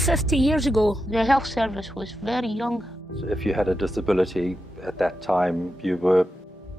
50 years ago, The health service was very young. So if you had a disability at that time, you were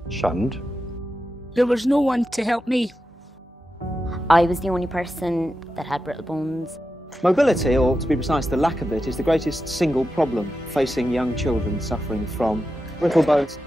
shunned. there was no one to help me. I was the only person that had brittle bones. Mobility, or to be precise, the lack of it, is the greatest single problem facing young children suffering from brittle bones.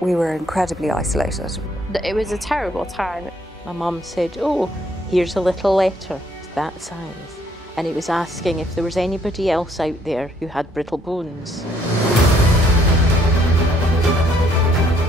We were incredibly isolated. It was a terrible time. My mum said, Oh, here's a little letter that size. And it was asking if there was anybody else out there who had brittle bones.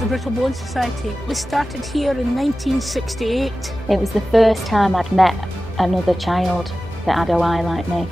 The Brittle Bone Society was started here in 1968. It was the first time I'd met another child that had a OI like me.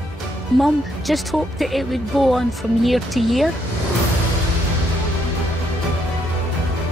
Mum just hoped that it would go on from year to year.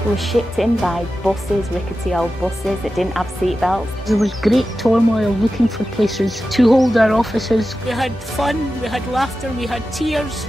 We were shipped in by buses, rickety old buses that didn't have seat belts. There was great turmoil looking for places to hold our offices. We had fun, we had laughter, we had tears.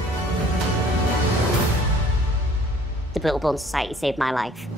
The Brittle Bone Society saved my life.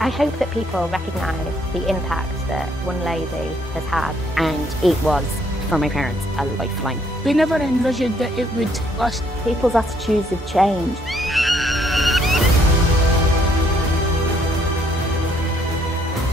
I hope that people recognise the impact that one lady has had. And it was, for my parents, a lifeline. We never envisioned that it would last. People's attitudes have changed.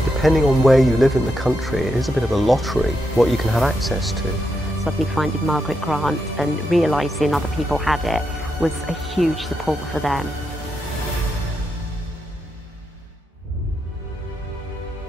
Depending on where you live in the country, it is a bit of a lottery what you can have access to. Suddenly finding Margaret Grant and realising other people had it was a huge support for them.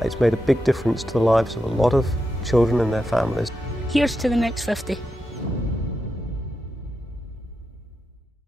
It's made a big difference to the lives of a lot of children and their families. Here's to the next 50.